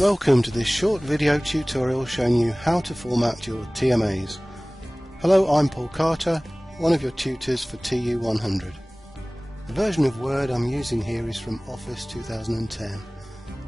Welcome to this short video tutorial showing you how to format your TMAs. Hello, I'm Paul Carter, one of your tutors for TU100. The version of Word I'm using here is from Office 2010.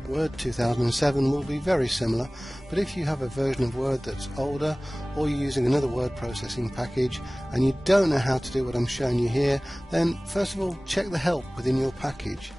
Word 2007 will be very similar, but if you have a version of Word that's older or you're using another word processing package and you don't know how to do what I'm showing you here, then first of all check the help within your package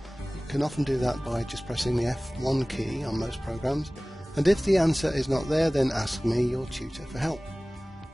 can often do that by just pressing the F1 key on most programs and if the answer is not there then ask me, your tutor, for help.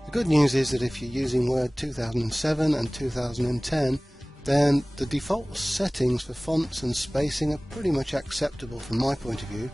The good news is that if you're using Word 2007 and 2010 then the default settings for fonts and spacing are pretty much acceptable from my point of view.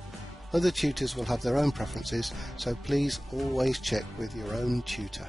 Other tutors will have their own preferences so please always check with your own tutor.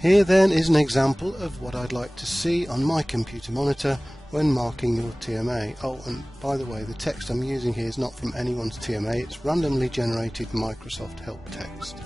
Here then is an example of what I'd like to see on my computer monitor when marking your TMA. Oh, and by the way, the text I'm using here is not from anyone's TMA, it's randomly generated Microsoft help text.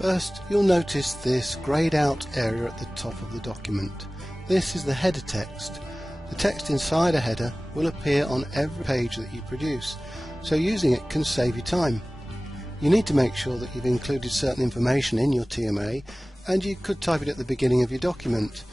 First, you'll notice this grayed out area at the top of the document. This is the header text. The text inside a header will appear on every page that you produce, so using it can save you time. You need to make sure that you've included certain information in your TMA and you could type it at the beginning of your document,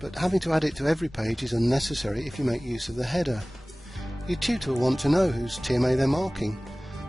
but having to add it to every page is unnecessary if you make use of the header. Your tutor will want to know whose TMA they're marking.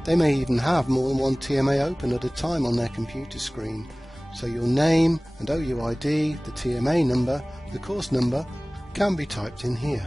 They may even have more than one TMA open at a time on their computer screen, so your name and OUID, the TMA number, the course number can be typed in here.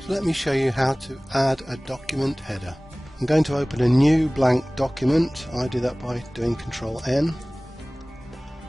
So let me show you how to add a document header. I'm going to open a new blank document. I do that by doing Control N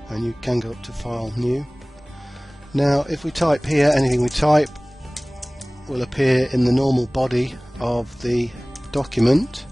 and you can go up to File New. Now if we type here, anything we type will appear in the normal body of the document.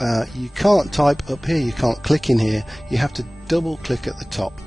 Uh, you can't type up here, you can't click in here, you have to double click at the top.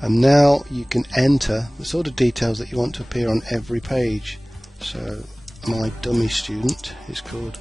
And now you can enter the sort of details that you want to appear on every page. So my dummy student is called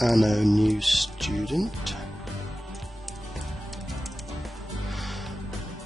Anno New Student.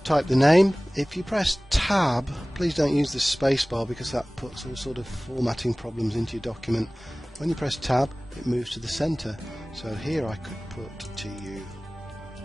Type the name. If you press Tab, please don't use the spacebar because that puts all sort of formatting problems into your document. When you press Tab, it moves to the center. So here I could put TU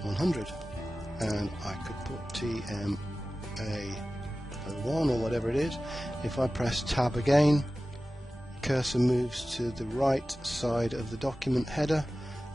100 and I could put TMA 01 or whatever it is. If I press Tab again, cursor moves to the right side of the document header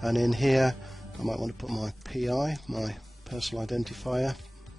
and in here I might want to put my PI, my personal identifier,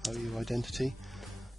OU identity.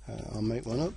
Uh, I'll make one up.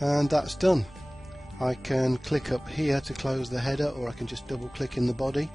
And that's done. I can click up here to close the header or I can just double click in the body.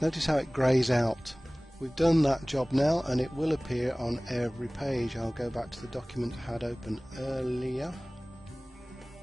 Notice how it greys out. We've done that job now and it will appear on every page. I'll go back to the document I had open earlier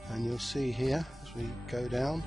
and you'll see here as we go down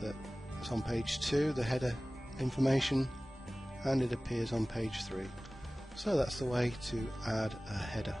that it's on page 2 the header information and it appears on page 3 so that's the way to add a header.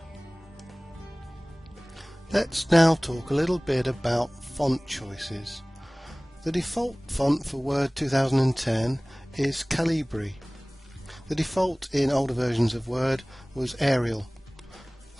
Let's now talk a little bit about font choices. The default font for Word 2010 is Calibri. The default in older versions of Word was Arial.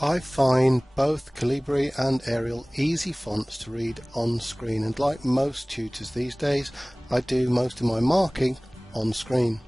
I find both Calibri and Arial easy fonts to read on screen and like most tutors these days I do most of my marking on screen.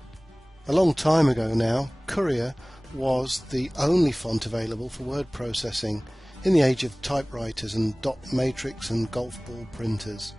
A long time ago now Courier was the only font available for word processing in the age of typewriters and dot matrix and golf ball printers.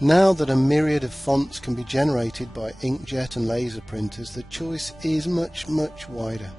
Now that a myriad of fonts can be generated by inkjet and laser printers the choice is much much wider.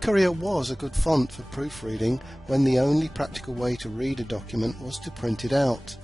Courier was a good font for proofreading when the only practical way to read a document was to print it out.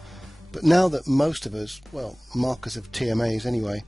But now that most of us, well, markers of TMAs anyway,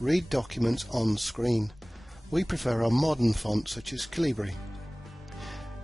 read documents on screen, we prefer a modern font such as Calibri.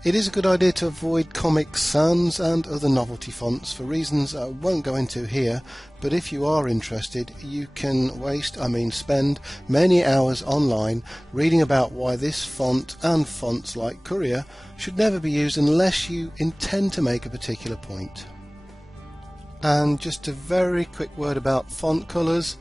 It is a good idea to avoid Comic Sans and other novelty fonts for reasons I won't go into here, but if you are interested, you can waste, I mean spend, many hours online reading about why this font and fonts like Courier should never be used unless you intend to make a particular point. And just a very quick word about font colours.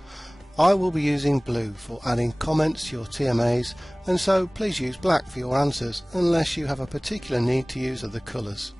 I will be using blue for adding comments to your TMAs and so please use black for your answers unless you have a particular need to use other colours.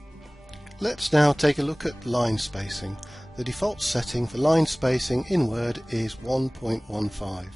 Let's now take a look at line spacing. The default setting for line spacing in Word is 1.15.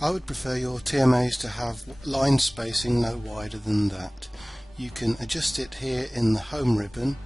I would prefer your TMAs to have line spacing no wider than that. You can adjust it here in the Home ribbon.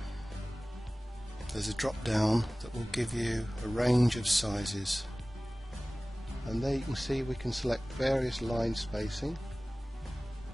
There's a drop down that will give you a range of sizes. And there you can see we can select various line spacing.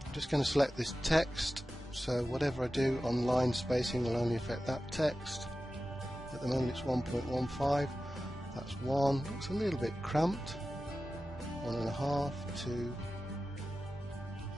I'm just going to select this text so whatever I do on line spacing will only affect that text. At the moment it's 1.15 that's one. It's a little bit cramped. One and a half two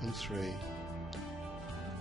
and three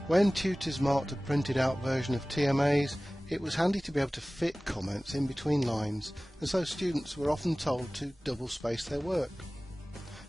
when tutors marked a printed out version of TMAs it was handy to be able to fit comments in between lines and so students were often told to double space their work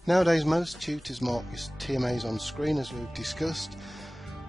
Nowadays most tutors mark TMAs on screen as we've discussed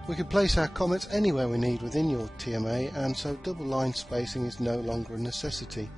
we can place our comments anywhere we need within your TMA and so double line spacing is no longer a necessity.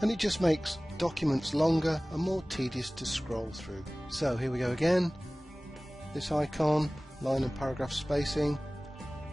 And it just makes documents longer and more tedious to scroll through. So here we go again. This icon, line and paragraph spacing,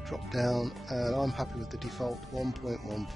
drop down and I'm happy with the default 1.15.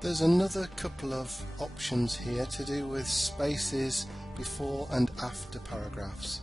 There's another couple of options here to do with spaces before and after paragraphs.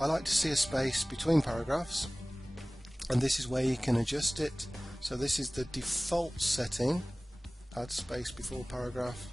I like to see a space between paragraphs and this is where you can adjust it so this is the default setting add space before paragraph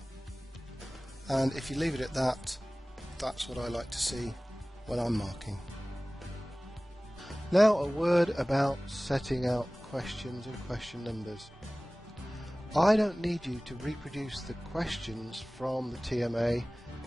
and if you leave it at that that's what I like to see when I'm marking. Now a word about setting out questions and question numbers. I don't need you to reproduce the questions from the TMA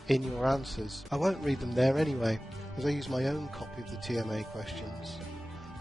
in your answers. I won't read them there anyway as I use my own copy of the TMA questions.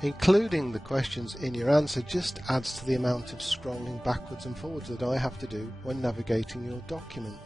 Including the questions in your answer just adds to the amount of scrolling backwards and forwards that I have to do when navigating your document.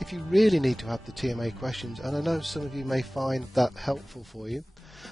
If you really need to have the TMA questions, and I know some of you may find that helpful for you,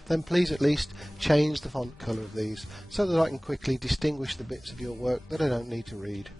then please at least change the font colour of these so that I can quickly distinguish the bits of your work that I don't need to read.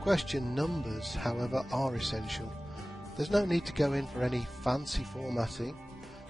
Question numbers, however, are essential there's no need to go in for any fancy formatting,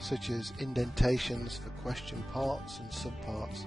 such as indentations for question parts and subparts.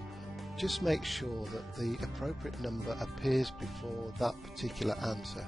Just make sure that the appropriate number appears before that particular answer.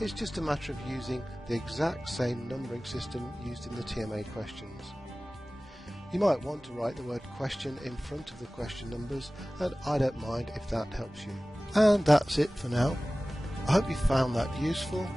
It's just a matter of using the exact same numbering system used in the TMA questions. You might want to write the word question in front of the question numbers and I don't mind if that helps you. And that's it for now. I hope you found that useful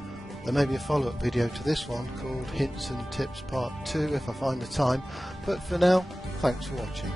there may be a follow-up video to this one called Hints and Tips Part 2 if I find the time, but for now, thanks for watching.